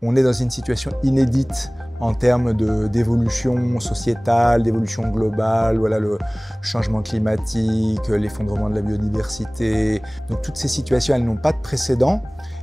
On est dans une situation inédite en termes d'évolution sociétale, d'évolution globale, voilà, le changement climatique, l'effondrement de la biodiversité. Donc toutes ces situations, elles n'ont pas de précédent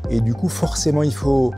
et du coup forcément il faut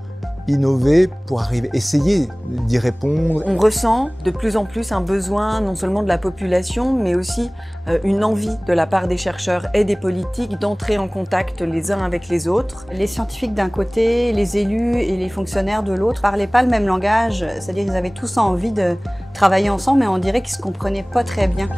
innover pour arriver, essayer d'y répondre. On ressent de plus en plus un besoin non seulement de la population, mais aussi euh, une envie de la part des chercheurs et des politiques d'entrer en contact les uns avec les autres. Les scientifiques d'un côté, les élus et les fonctionnaires de l'autre parlaient pas le même langage, c'est-à-dire qu'ils avaient tous envie de travailler ensemble, mais on dirait qu'ils se comprenaient pas très bien.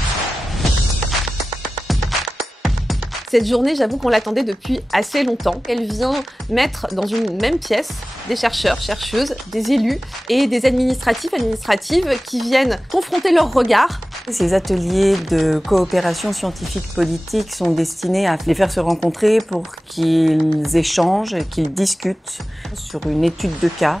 Cette journée, j'avoue qu'on l'attendait depuis assez longtemps. Elle vient mettre dans une même pièce des chercheurs, chercheuses, des élus et des administratifs, administratives qui viennent confronter leurs regards. Ces ateliers de coopération scientifique politique sont destinés à les faire se rencontrer pour qu'ils échangent, qu'ils discutent sur une étude de cas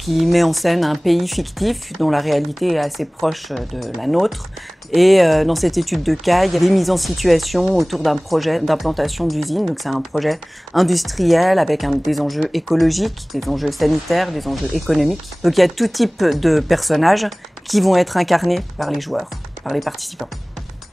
qui met en scène un pays fictif dont la réalité est assez proche de la nôtre. Et euh, dans cette étude de cas, il y a des mises en situation autour d'un projet d'implantation d'usine. Donc c'est un projet industriel avec des enjeux écologiques, des enjeux sanitaires, des enjeux économiques. Donc il y a tout type de personnages qui vont être incarnés par les joueurs, par les participants.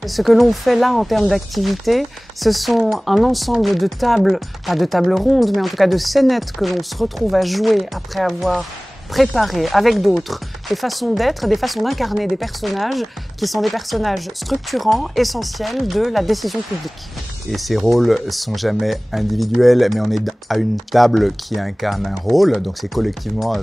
Ce que l'on fait là en termes d'activité, ce sont un ensemble de tables, pas de tables rondes, mais en tout cas de scénettes que l'on se retrouve à jouer après avoir préparer avec d'autres des façons d'être, des façons d'incarner des personnages qui sont des personnages structurants, essentiels de la décision publique. Et ces rôles sont jamais individuels, mais on est à une table qui incarne un rôle, donc c'est collectivement à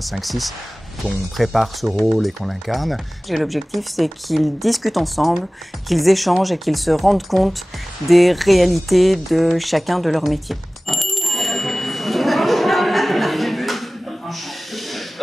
5-6 qu'on prépare ce rôle et qu'on l'incarne. L'objectif, c'est qu'ils discutent ensemble, qu'ils échangent et qu'ils se rendent compte des réalités de chacun de leur métier.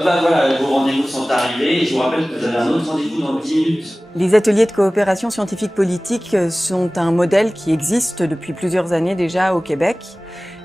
Bah voilà, vos rendez-vous sont arrivés et je vous rappelle que vous avez un autre rendez-vous dans 10 minutes. Les ateliers de coopération scientifique politique sont un modèle qui existe depuis plusieurs années déjà au Québec.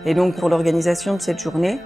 Et donc pour l'organisation de cette journée,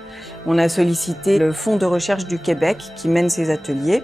on a sollicité le Fonds de recherche du Québec qui mène ces ateliers.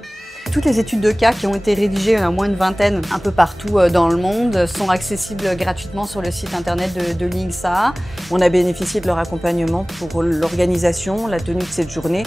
Toutes les études de cas qui ont été rédigées, à moins une vingtaine, un peu partout euh, dans le monde, sont accessibles gratuitement sur le site internet de, de l'INSA. On a bénéficié de leur accompagnement pour l'organisation, la tenue de cette journée,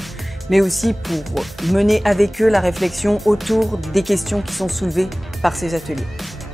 mais aussi pour mener avec eux la réflexion autour des questions qui sont soulevées par ces ateliers.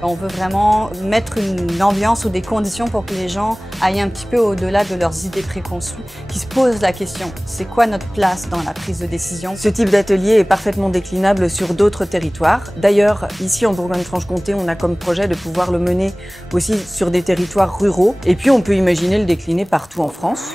On veut vraiment mettre une ambiance ou des conditions pour que les gens aillent un petit peu au-delà de leurs idées préconçues, qui se posent la question, c'est quoi notre place dans la prise de décision? Ce type d'atelier est parfaitement déclinable sur d'autres territoires. D'ailleurs, ici en Bourgogne-Franche-Comté, on a comme projet de pouvoir le mener aussi sur des territoires ruraux. Et puis on peut imaginer le décliner partout en France.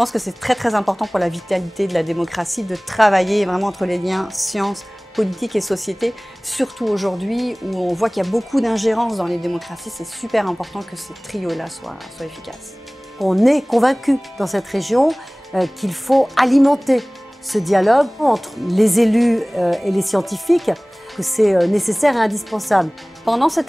Pense que c'est très très important pour la vitalité de la démocratie de travailler vraiment entre les liens science, politique et société, surtout aujourd'hui où on voit qu'il y a beaucoup d'ingérence dans les démocraties, c'est super important que ces trios-là soient, soient efficaces. On est convaincu dans cette région euh, qu'il faut alimenter ce dialogue entre les élus euh, et les scientifiques, que c'est euh, nécessaire et indispensable. Pendant cet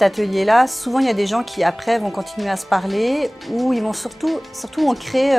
atelier-là, souvent il y a des gens qui après vont continuer à se parler ou ils vont surtout, surtout on crée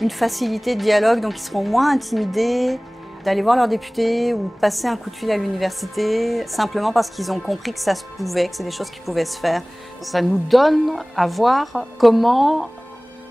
une facilité de dialogue, donc ils seront moins intimidés d'aller voir leurs députés ou de passer un coup de fil à l'université, simplement parce qu'ils ont compris que ça se pouvait, que c'est des choses qui pouvaient se faire. Ça nous donne à voir comment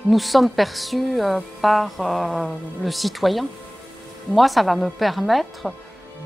nous sommes perçus euh, par euh, le citoyen. Moi, ça va me permettre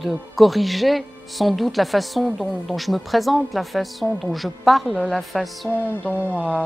de corriger sans doute la façon dont, je me présente, la façon dont je parle, la façon dont euh,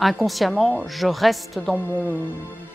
inconsciemment je reste dans mon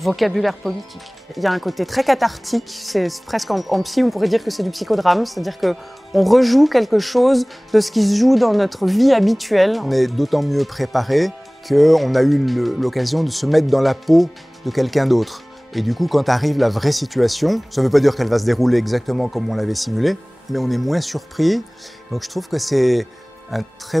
vocabulaire politique. Il y a un côté très cathartique, c'est presque en, psy, on pourrait dire que c'est du psychodrame, c'est-à-dire que on rejoue quelque chose de ce qui se joue dans notre vie habituelle. On est d'autant mieux préparé qu'on a eu l'occasion de se mettre dans la peau de quelqu'un d'autre. Et du coup, quand arrive la vraie situation, ça ne veut pas dire qu'elle va se dérouler exactement comme on l'avait simulé, mais on est moins surpris. Donc je trouve que c'est un très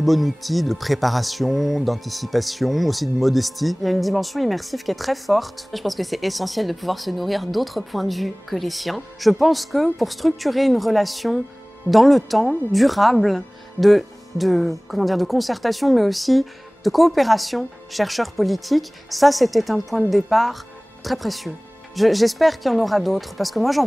bon outil de préparation, d'anticipation, aussi de modestie. Il y a une dimension immersive qui est très forte. Je pense que c'est essentiel de pouvoir se nourrir d'autres points de vue que les siens. Je pense que pour structurer une relation dans le temps, durable, de, de, comment dire, de concertation, mais aussi de coopération chercheurs politiques, ça c'était un point de départ très précieux. J'espère qu'il y en aura d'autres, parce que moi j'en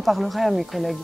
parlerai à mes collègues.